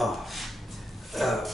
啊，呃，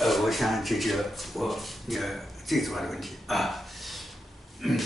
呃，我想解决我那个最主要的问题啊。嗯，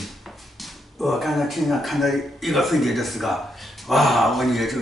我刚才经常看到一个分解的时候，哇，我女儿就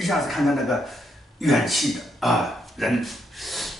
一下子看到那个远去的啊人，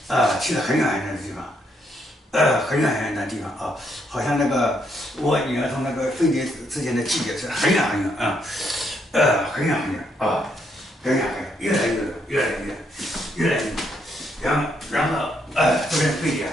啊，去了很远很远的地方，呃，很远很远的地方啊，好像那个我女儿从那个分解之前的季节是很远很远啊，呃，很远很远啊。很远很远，越来越远，越来越远，越来越远。然后，然后，呃，这边飞碟，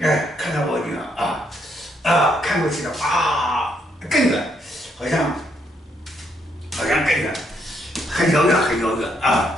哎，看到我女儿啊，啊，看过去了，哇，更远，好像，好像更远，很遥远，很遥远啊，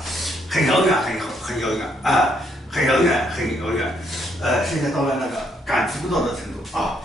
很遥远，很很遥远啊，很遥远，很遥远。呃，现在到了那个感知不到的程度啊，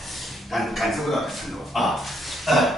感感知不到的程度啊，呃，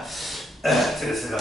呃，这个时候，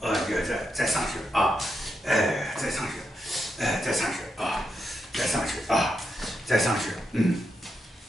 呃，女儿在在上学啊。哎，在上学，哎，在上学啊，在上学啊，在上学，嗯，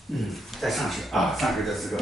嗯，在上学啊，上学的时候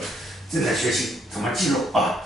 正在学习怎么记录啊，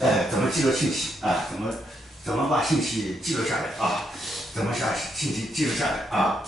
哎，怎么记录信息啊，怎么怎么把信息记录下来啊，怎么下信息记录下来啊，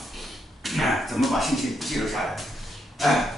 哎，怎么把信息记录下来，哎，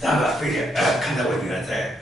然后飞姐哎看到我女儿在，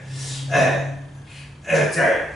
哎，哎在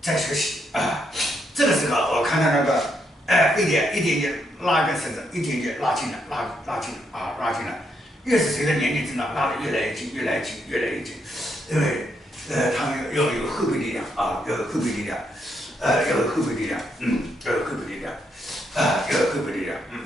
在学习啊。这个时候，我看到那个，哎，一点一点点拉一根绳子，一点点拉近了，拉拉近了啊，拉近了。越是随着年龄增长，拉的越来越近，越来越近，越来越近。因为，呃，他们要有后备力量啊，要有后备力量，呃，要有后备力量，嗯，要有后备力量，啊，要有后备力量，嗯。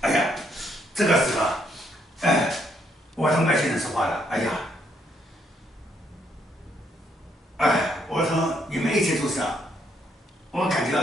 哎呀，这个时候，哎，我同外星人说话了，哎呀，哎，我说你们一起做事啊。我感觉，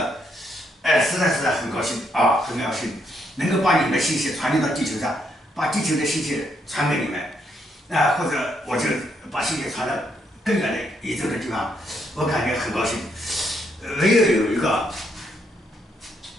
哎，实在是很高兴啊，很高兴，能够把你们的信息传递到地球上，把地球的信息传给你们，啊，或者我就把信息传到更远的宇宙的地方，我感觉很高兴。唯有有一个，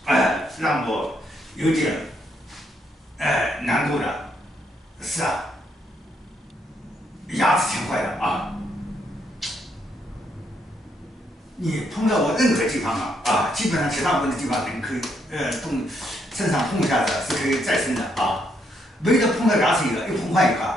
哎，让我有点，哎，难过的是啊，牙齿全坏了啊。你碰到我任何地方啊，啊，基本上绝大部分的地方人可以，呃，动身上碰一下子是可以再生的啊。唯独碰到牙齿以后，一碰坏以后，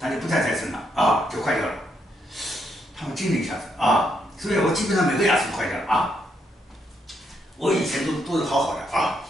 它就不再再生了啊，就坏掉了。他们惊了一下子啊，所以我基本上每个牙齿都坏掉了啊。我以前都都是好好的啊，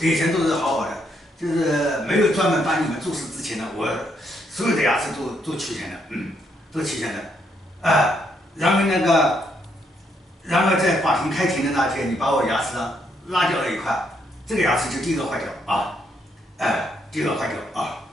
以前都是好好的，就是没有专门帮你们做事之前呢，我所有的牙齿都都齐全的，嗯，都齐全的，啊，然后那个。然后在法庭开庭的那天，你把我牙齿拉掉了一块，这个牙齿就第一个坏掉啊，哎，第一个坏掉啊，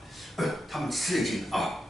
他们吃了一惊啊。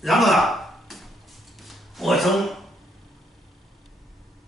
然后呢，我从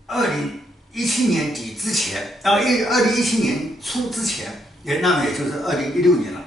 二零一七年底之前，到一二零一七年初之前，也那么也就是二零一六年了，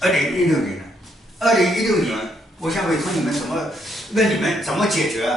二零一六年了，二零一六年，我想委托你们怎么问你们怎么解决，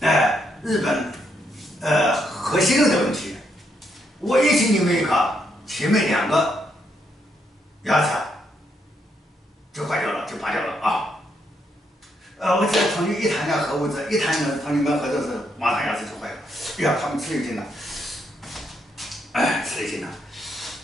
哎，日本。呃，核泄漏的问题，我一进你们一个，前面两个牙齿就坏掉了，就拔掉了啊。呃，我在同你一谈那核物质，一谈呢同你们合作时，马上牙齿就坏了。哎呀，他们吃了一惊了，哎，吃一惊了。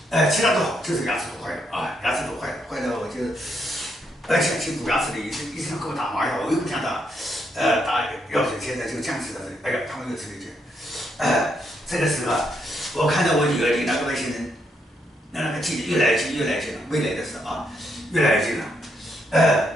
哎，其他都好，就是牙齿都坏了啊，牙齿都坏了，坏了我就，而且去补牙齿的医生，医生给我打麻药，我又不想打，呃，打药水，现在就僵持在这里。哎呀，他们又吃了一惊。哎，这个时候，我看到我女儿离那个外星人，那那个距离越来越近，越来越近了。未来的事啊，越来越近了。哎，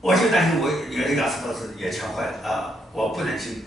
我就担心我女儿的牙齿倒是也全坏了啊！我不忍心，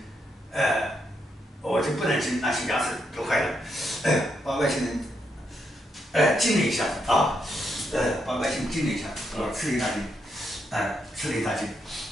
哎，我就不忍心那些牙齿都坏了。哎，把外星人，哎，惊了一下啊！哎，把外星人惊了一下，呃，吃了一大惊，哎，吃了一大惊，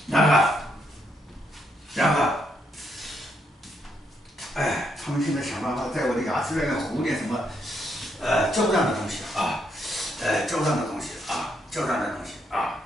然后，然后。他们现在想办法在我的牙齿外面糊点什么，呃，胶状的东西啊，呃，胶状的东西啊，胶状的东西啊，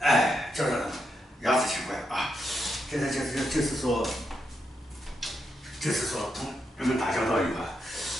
哎，胶状的牙齿全坏啊！现在就是就是说，就是说同人们打交道以后，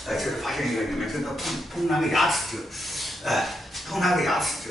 呃，就是发现一个你们真的碰碰那个牙齿就，哎，碰那个牙齿就，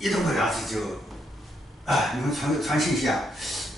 一动个牙齿就。啊，你们传传信息啊，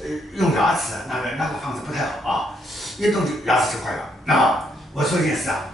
呃，用牙齿那个那个方式不太好啊，一动就牙齿就坏了。那我说一件事啊，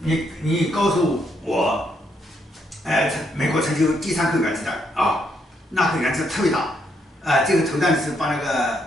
你你告诉我，哎，美国曾经有第三颗原子弹啊，那颗原子弹特别大，啊，这个投弹是把那个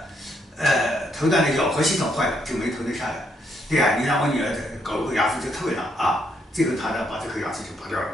呃投弹的咬合系统坏了，就没投得下来。对呀，你让我女儿搞个牙齿就特别大啊，最后她呢把这颗牙齿就拔掉了，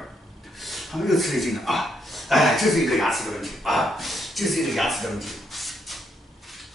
他们又吃了惊了啊，哎，就是一个牙齿的问题啊，就是一个牙齿的问题。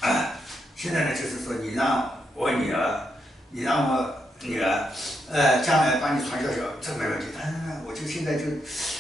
啊，现在呢，就是说你让我女儿，你让我女儿，呃，将来把你传教学，这没问题。但是呢，我就现在就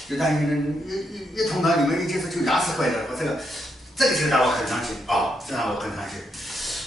就担心呢，一一一通到你们一接触就牙齿坏了，我这个这个就让我很伤心啊，这让我很伤心，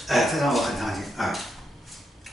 哎，这让我很伤心啊。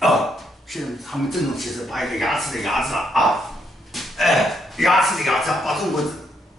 哦，现在他们郑重其事把一个牙齿的牙齿啊，哎，牙齿的牙齿把中国字，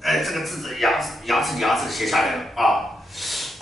哎，这个字的牙齿牙齿的牙齿写下来了啊。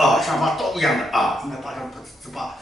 啊，像把刀一样的啊，应该把它把把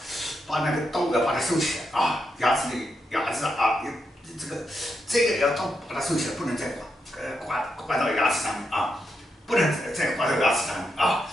把那个刀要把它收起来啊，牙齿的牙齿啊，你这个这个要刀把它收起来，不能再挂呃挂挂到牙齿上面啊，不能再再挂到牙齿上面啊，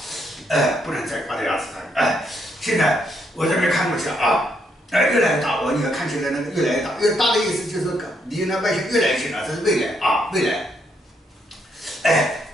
哎，不能再挂到牙齿上面哎，现在我这边看过去啊，哎，越来越大，我你看看起来那个越来越大，越大的意思就是离那外星越来越近了，这是未来啊，未来，哎，你看。哎，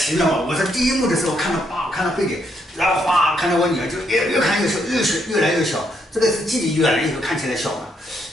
奇妙嘛！我在第一幕的时候看到爸，看到背景，然后哗，看到我女儿就越越看越小，越小越来越小。这个是距离远了以后看起来小嘛？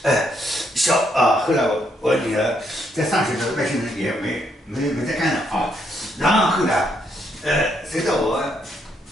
哎，小啊！后来我我女儿在上学的时候，外星人也没没没再干了啊。然后后来，呃，随着我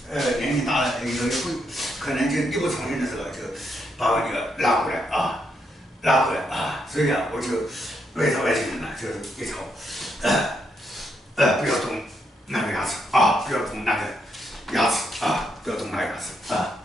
呃年纪大了以后，会可能就力不从心的时候，就把我女儿拉回来啊，拉回来啊。所以啊，我就围着外星人呢，就是一条，呃呃，不要。那个牙齿啊，不要动那个牙齿啊，不要动那个牙齿啊，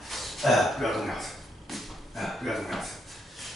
哎，不要动牙齿，哎，不要动牙齿，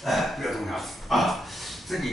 哎，不要动牙齿啊。这里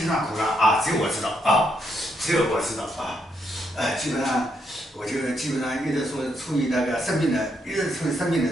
面的那个辛酸苦辣啊，只有我知道啊，只有我知道啊。哎，基本上我就基本上一直说处于那个生病的，一直处于生病的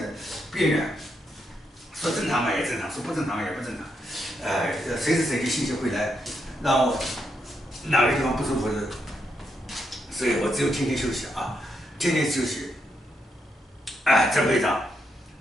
边缘。说正常嘛也正常，说不正常也不正常。哎，随时随地信息会来，让我哪个地方不舒服的。所以我只有天天休息啊，天天休息，哎，这会长，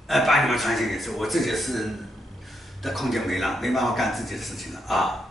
哎，把你们传信给我自己私人的空间没了，没办法干自己的事情了啊，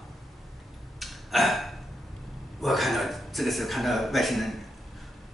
哎，我看到这个时候看到外星人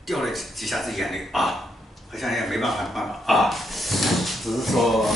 掉了几几下子眼泪啊，好像也没办法办法啊，只是说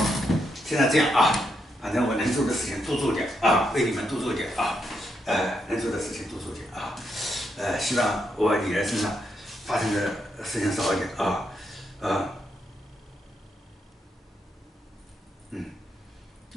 现在这样啊，反正我能做的事情多做点啊，为你们多做点啊，哎，能做的事情多做点啊。呃，希望我女儿身上发生的事情少一点啊，啊，嗯，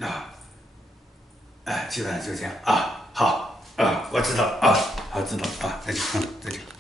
啊，哎，基本上就这样啊，好，啊，我知道啊，好，知道了啊，再见，再见。